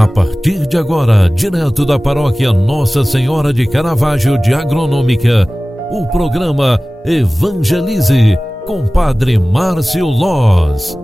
A partir de agora, direto da paróquia Nossa Senhora de Caravaggio de Agronômica, o programa Evangelize com Padre Márcio Loz.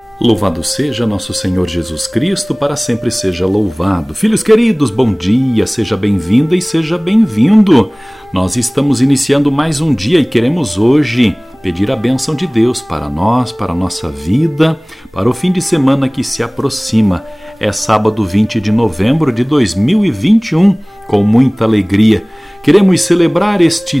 Louvado seja nosso Senhor Jesus Cristo, para sempre seja louvado. Filhos queridos, bom dia, seja bem-vinda e seja bem-vindo. Nós estamos iniciando mais um dia e queremos hoje pedir a bênção de Deus para nós, para a nossa vida, para o fim de semana que se aproxima. É sábado 20 de novembro de 2021, com muita alegria. Queremos celebrar este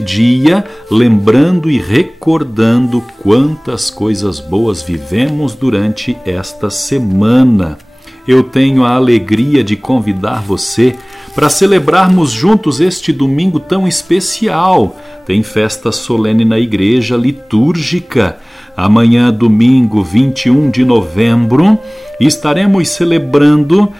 dia lembrando e recordando quantas coisas boas vivemos durante esta semana. Eu tenho a alegria de convidar você para celebrarmos juntos este domingo tão especial tem festa solene na igreja litúrgica. Amanhã, domingo 21 de novembro, estaremos celebrando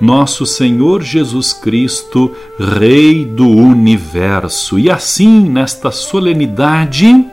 nosso Senhor Jesus Cristo, Rei do universo. E assim, nesta solenidade,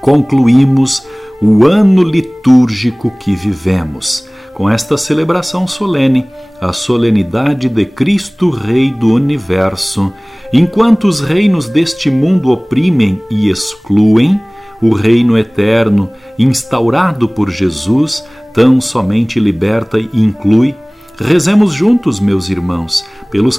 concluímos o ano litúrgico que vivemos. Com esta celebração solene, a solenidade de Cristo, Rei do universo, Enquanto os reinos deste mundo oprimem e excluem, o reino eterno, instaurado por Jesus, tão somente liberta e inclui. Rezemos juntos, meus irmãos, pelos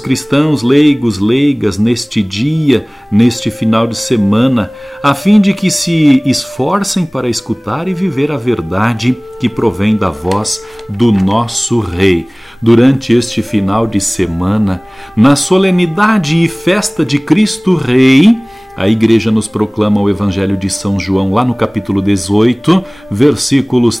cristãos leigos, leigas, neste dia, neste final de semana, a fim de que se esforcem para escutar e viver a verdade que provém da voz do nosso Rei. Durante este final de semana, na solenidade e festa de Cristo Rei, a igreja nos proclama o Evangelho de São João, lá no capítulo 18, versículos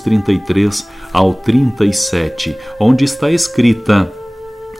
33 ao 37, onde está escrita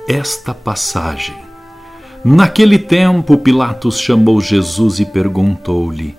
esta passagem. Naquele tempo, Pilatos chamou Jesus e perguntou-lhe: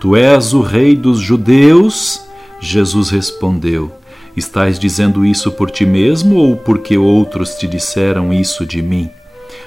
Tu és o rei dos judeus? Jesus respondeu: Estás dizendo isso por ti mesmo ou porque outros te disseram isso de mim?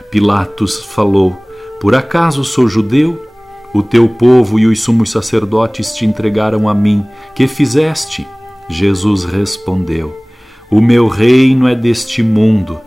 Pilatos falou: Por acaso sou judeu? O teu povo e os sumos sacerdotes te entregaram a mim. Que fizeste? Jesus respondeu: O meu reino é deste mundo.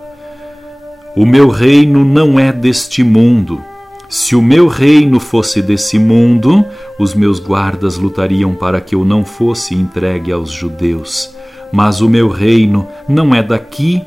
O meu reino não é deste mundo. Se o meu reino fosse desse mundo, os meus guardas lutariam para que eu não fosse entregue aos judeus mas o meu reino não é daqui.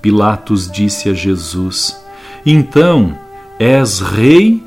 Pilatos disse a Jesus: Então, és rei?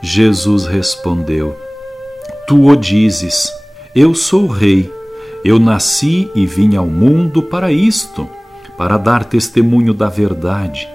Jesus respondeu: Tu o dizes, eu sou rei. Eu nasci e vim ao mundo para isto, para dar testemunho da verdade.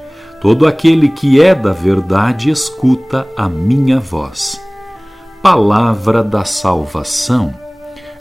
Todo aquele que é da verdade escuta a minha voz. Palavra da salvação.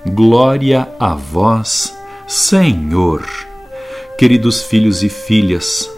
Glória a vós, Senhor. Queridos filhos e filhas,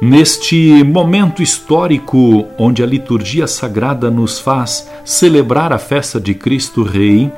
neste momento histórico onde a liturgia sagrada nos faz celebrar a festa de Cristo Rei,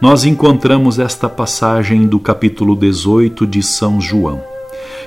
nós encontramos esta passagem do capítulo 18 de São João.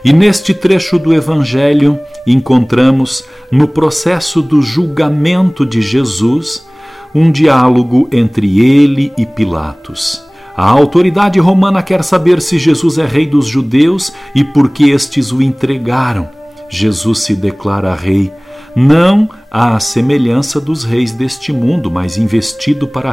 E neste trecho do Evangelho encontramos, no processo do julgamento de Jesus, um diálogo entre ele e Pilatos. A autoridade romana quer saber se Jesus é rei dos judeus e por que estes o entregaram. Jesus se declara rei, não à semelhança dos reis deste mundo, mas investido para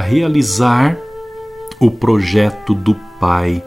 realizar o projeto do Pai.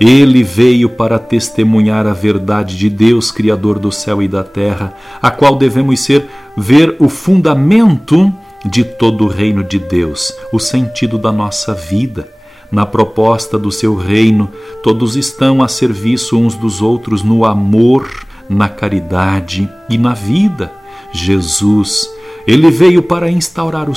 Ele veio para testemunhar a verdade de Deus, Criador do céu e da terra, a qual devemos ser ver o fundamento de todo o reino de Deus, o sentido da nossa vida na proposta do seu reino, todos estão a serviço uns dos outros no amor, na caridade e na vida. Jesus, ele veio para instaurar o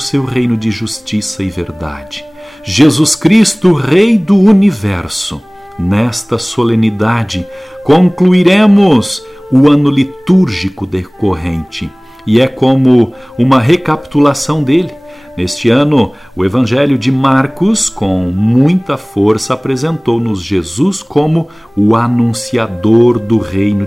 seu reino de justiça e verdade. Jesus Cristo, Rei do universo. Nesta solenidade, concluiremos o ano litúrgico decorrente, e é como uma recapitulação dele Neste ano, o Evangelho de Marcos, com muita força, apresentou-nos Jesus como o anunciador do reino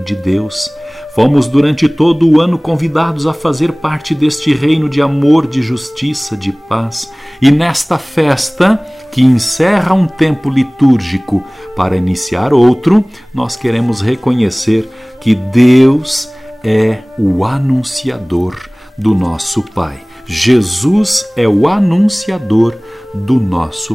de Deus. Fomos durante todo o ano convidados a fazer parte deste reino de amor, de justiça, de paz. E nesta festa, que encerra um tempo litúrgico para iniciar outro, nós queremos reconhecer que Deus é o anunciador do nosso Pai. Jesus é o anunciador do nosso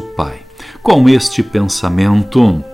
Pai. Com este pensamento,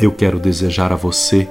eu quero desejar a você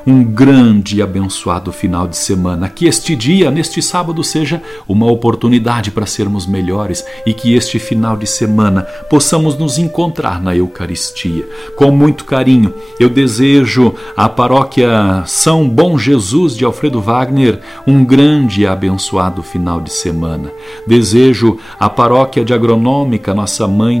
um grande e abençoado final de semana. Que este dia, neste sábado, seja uma oportunidade para sermos melhores e que este final de semana possamos nos encontrar na Eucaristia. Com muito carinho, eu desejo à paróquia São Bom Jesus de Alfredo Wagner um grande e abençoado final de semana. Desejo à paróquia de Agronômica, nossa mãe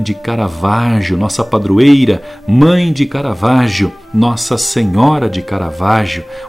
de Caravaggio, nossa padroeira, mãe de Caravaggio, nossa Senhora de Caravaggio.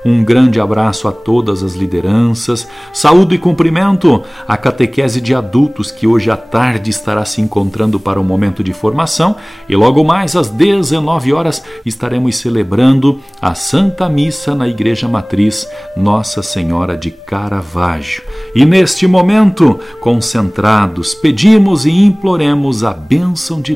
Um grande abraço a todas as lideranças. Saúdo e cumprimento a catequese de adultos que hoje à tarde estará se encontrando para um momento de formação e logo mais às 19 horas estaremos celebrando a Santa Missa na Igreja Matriz Nossa Senhora de Caravaggio. E neste momento, concentrados, pedimos e imploremos a bênção de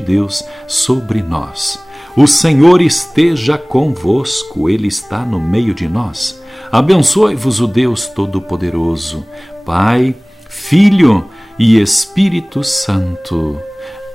Deus sobre nós. O Senhor esteja convosco, Ele está no meio de nós. Abençoe-vos o Deus Todo-Poderoso, Pai, Filho e Espírito Santo.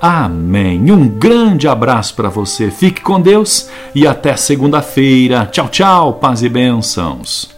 Amém. Um grande abraço para você. Fique com Deus e até segunda-feira. Tchau, tchau. Paz e bênçãos.